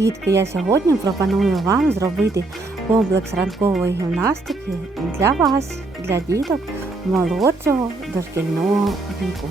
Дітки, я сьогодні пропоную вам зробити комплекс ранкової гімнастики для вас, для діток молодшого дошкільного віку.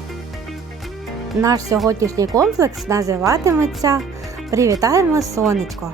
Наш сьогоднішній комплекс називатиметься Привітаємо сонечко.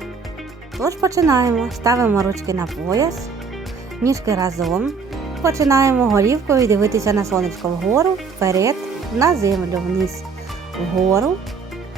Тож починаємо. Ставимо ручки на пояс, ніжки разом. Починаємо голівкою дивитися на сонечко вгору, вперед, на землю вниз, вгору,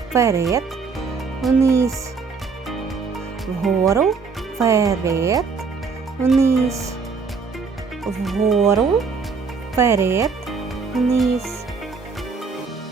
вперед, вниз, вгору, вперед, вниз, вгору, вперед, вниз.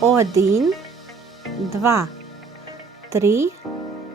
Один, два, три,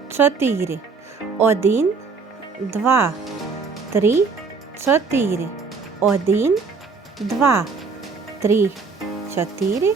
чотири. Один, два, три, чотири. Один, два, три, чотири.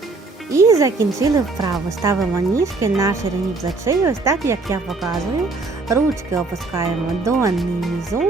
І закінчили вправо. Ставимо ніжки на ширині плечей, ось так, як я показую. Ручки опускаємо донизу,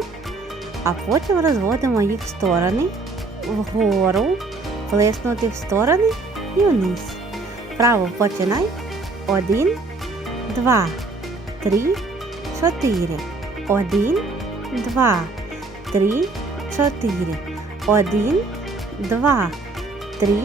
а потім розводимо їх в сторони, вгору, плеснути в сторони і вниз. Вправо починай. Один, два, три, чотири. Один, два, три, чотири. Один, два, три,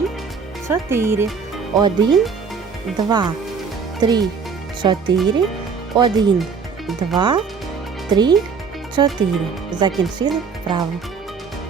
чотири. Один, два, три, чотири. Один, два, три, чотири. Закінчили вправо.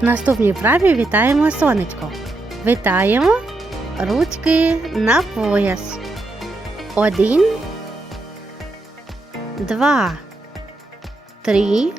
В наступній вправі вітаємо сонечко. Вітаємо ручки на пояс. Один, два, три,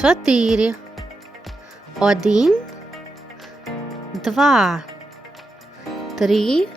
чотири. Один, два, три,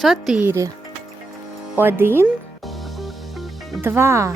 чотири. Один, два,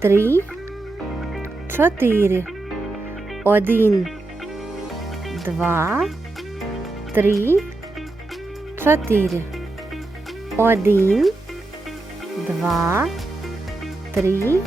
три, чотири. Один, два, три, чотири. Один, два, три,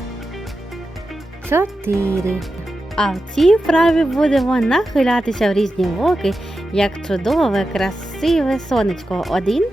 чотири. А в цій вправі будемо нахилятися в різні боки, як чудове, красиве сонечко. Один,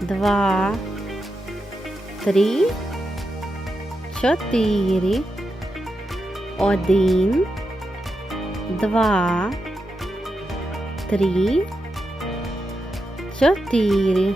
два, три, чотири. Один, два, три, чотири.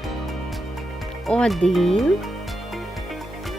Один,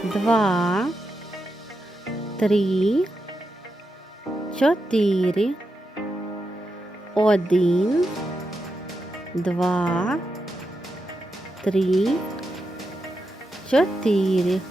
два, три, чотири. Один, два, три, чотири.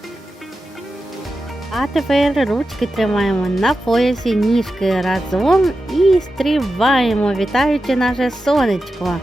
А тепер ручки тримаємо на поясі, ніжки разом і стрибаємо, вітаючи наше сонечко.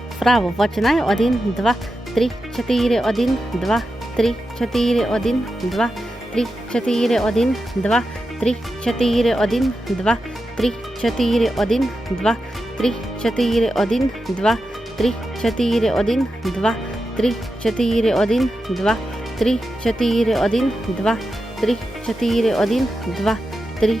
Вправо починаю. Один, два, три, чотири, один, два, три, чотири, один, два, три, чотири, один, два, три, чотири, один, два, три, чотири, один, два, 3, 4, 1, 2, 3, 4, 1, 2, 3, 4, 1, 2, 3, 4, 1, 2, 3, 4, 1, 2, 3,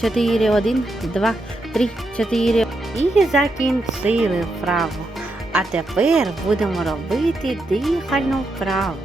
4, 1, 2, 3, 4. І закінчили вправу. А тепер будемо робити дихальну вправу.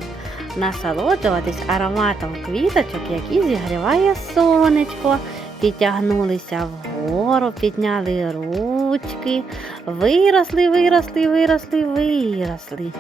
Насолоджуватись ароматом квіточок, які зігріває сонечко. Підтягнулися вгору, підняли руку ручки, виросли, виросли, виросли, виросли.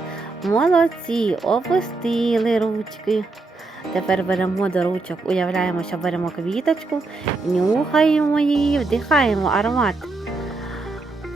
Молодці, опустили ручки. Тепер беремо до ручок, уявляємо, що беремо квіточку, нюхаємо її, вдихаємо аромат.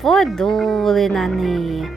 Подули на неї.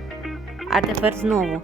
А тепер знову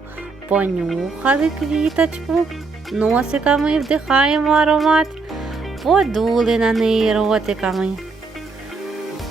понюхали квіточку, носиками вдихаємо аромат, подули на неї ротиками.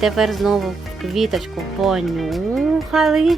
Тепер знову квіточку понюхали,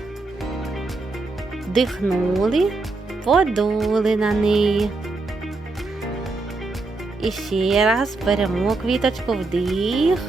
вдихнули, подули на неї. І ще раз беремо квіточку вдих,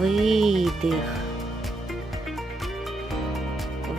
видих.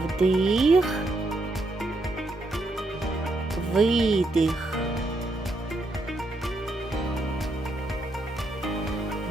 Вдих, видих.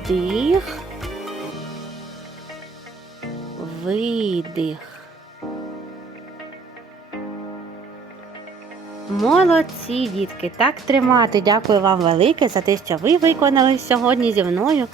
Вдих, видих. Молодці, дітки, так тримати. Дякую вам велике за те, що ви виконали сьогодні зі мною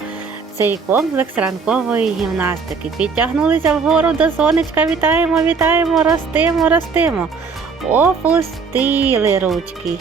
цей комплекс ранкової гімнастики. Підтягнулися вгору до сонечка. Вітаємо, вітаємо, ростимо, ростимо. Опустили ручки.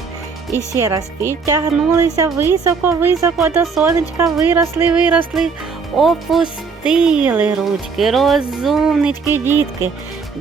І ще раз підтягнулися високо, високо до сонечка, виросли, виросли, опустили ручки, розумнички, дітки.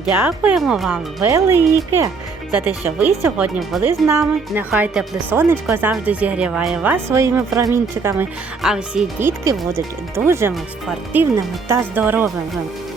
Дякуємо вам велике за те, що ви сьогодні були з нами. Нехай тепле сонечко завжди зігріває вас своїми промінчиками, а всі дітки будуть дуже спортивними та здоровими.